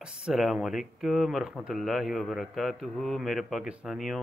असलकम वरहमल वबरक मेरे पाकिस्तानियों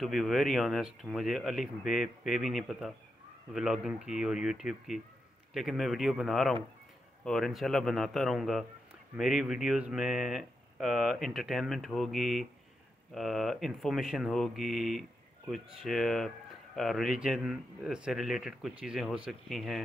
टू बी वेरी ऑनेस्ट मुझे अलिफ बे, पे भी नहीं पता व्लागिंग की और यूट्यूब की, लेकिन मैं वीडियो बना रहा हूँ और इन बनाता रहूँगा। मेरी वीडियोस में इंटरटेनमेंट होगी इंफॉर्मेशन होगी, कुछ रिलीजन से रिलेटेड कुछ चीज़ें हो सकती हैं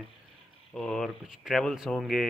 और कुछ ट्रैवल्स होंगे।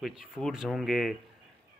कुछ फूड्स होंगे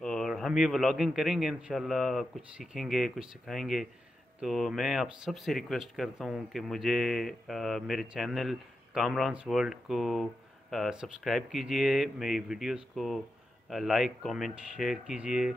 और हम ये व्लॉगिंग करेंगे इन कुछ सीखेंगे कुछ सिखाएँगे। तो मैं आप सबसे रिक्वेस्ट करता हूँ कि मुझे आ, मेरे चैनल कामरानस वर्ल्ड को सब्सक्राइब कीजिए मेरी वीडियोस को लाइक कमेंट शेयर कीजिए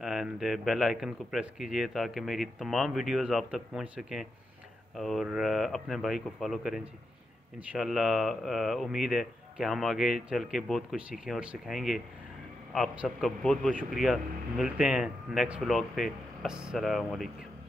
एंड बेल आइकन को प्रेस कीजिए ताकि मेरी तमाम वीडियोस आप तक पहुँच सकें और अपने भाई को फॉलो करें जी। इन उम्मीद है कि हम आगे चल के बहुत कुछ सीखें और सिखाएँगे। आप सबका बहुत बहुत शुक्रिया। मिलते हैं नेक्स्ट ब्लॉग पे। अस्सलाम वालेकुम